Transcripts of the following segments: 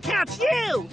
catch you!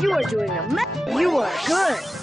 You are doing a You are good.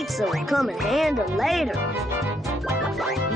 Pizza will come in handy later.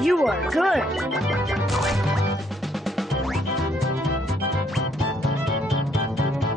You are good.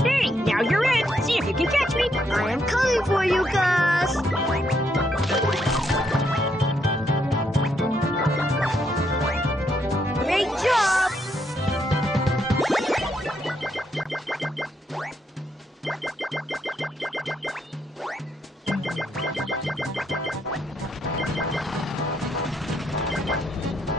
Hey, now you're in. See if you can catch me. I am coming for you, Gus.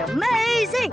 Amazing.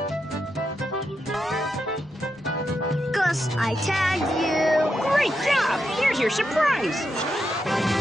Gus, I tagged you. Great job. Here's your surprise.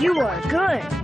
You are good.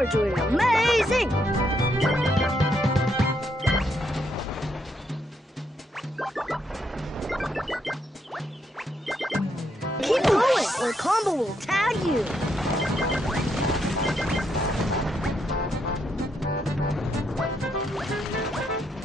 You are doing amazing! Keep going, or Combo will tag you.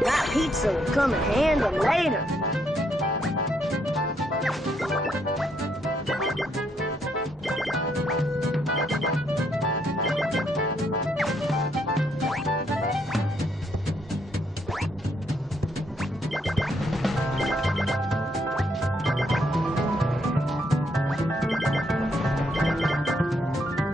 That pizza will come in handy later.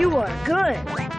You are good.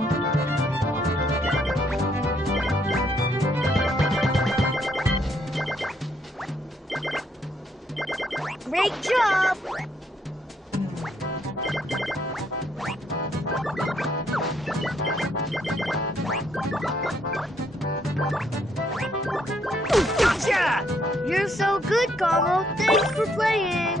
Gotcha! You're so good, Gobble. Thanks for playing.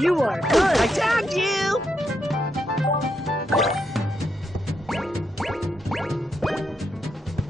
You are good. I tagged you!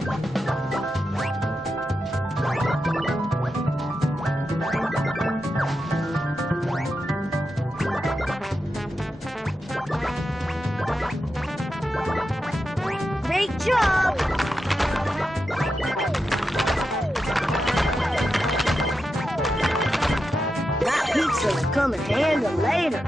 Great will come in handy later.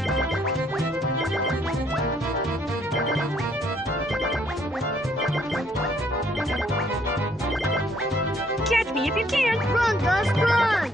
Catch me if you can. Run, Gus, run!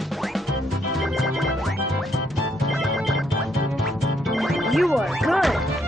You are good.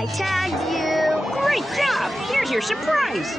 I tagged you. Great job. Here's your surprise.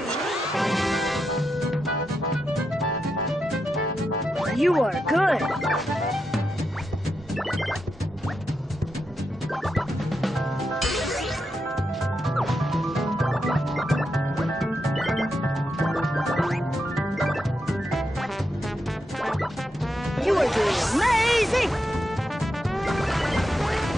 You are good.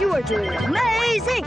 You are doing amazing.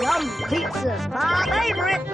Yum pizza's my favorite.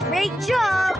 Great job.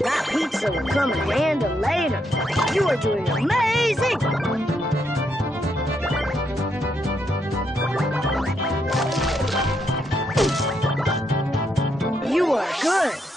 That pizza will come in handy later. You are doing amazing. You are good.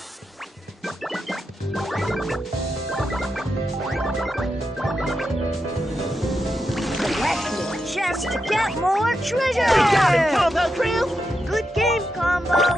Collect your chest to get more treasure. We got it, Combo Crew! Good game, Combo.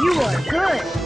You are good.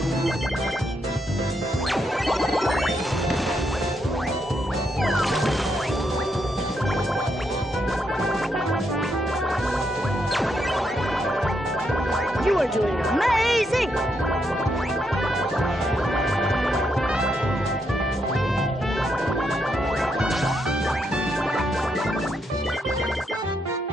You are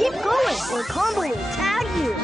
Keep going, or Combo will tag you.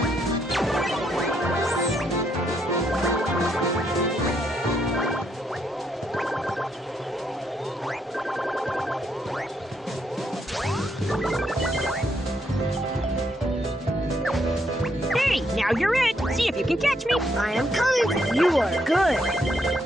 Hey, now you're it. See if you can catch me. I am coming. You are good.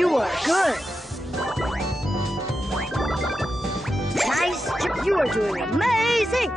You are good. Nice. You are doing amazing.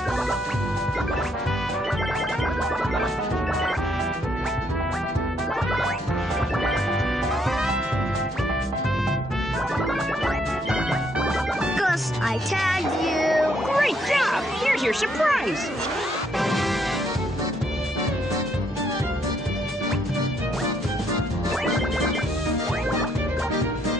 Gus, I tagged you. Great job. Here's your surprise.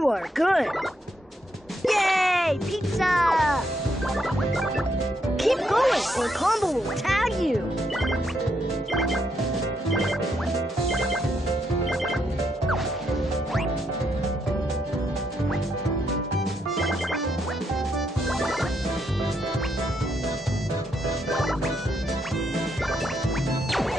You are good. Yay, pizza! Keep going, or Combo will tag you.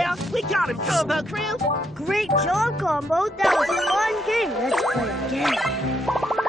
Yeah, we got him, Combo Crew. Great job, Combo. That was a fun game. Let's play again.